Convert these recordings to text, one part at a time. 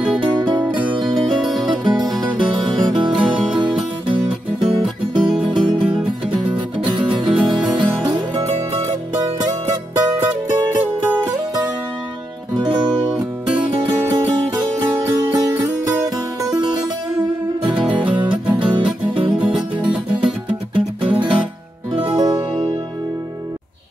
Música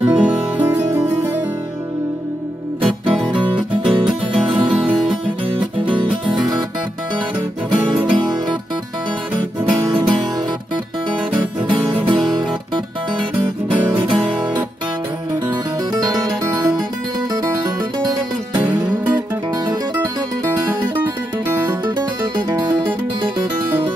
Mm-hmm.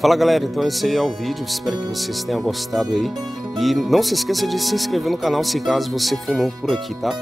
Fala galera, então esse aí é o vídeo, espero que vocês tenham gostado aí. E não se esqueça de se inscrever no canal se caso você for novo por aqui, tá?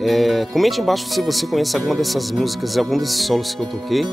É, comente embaixo se você conhece alguma dessas músicas e algum desses solos que eu toquei.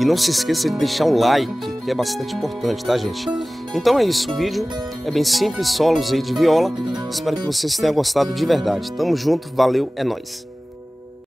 E não se esqueça de deixar o like, que é bastante importante, tá gente? Então é isso, o vídeo é bem simples, solos aí de viola. Espero que vocês tenham gostado de verdade. Tamo junto, valeu, é nóis!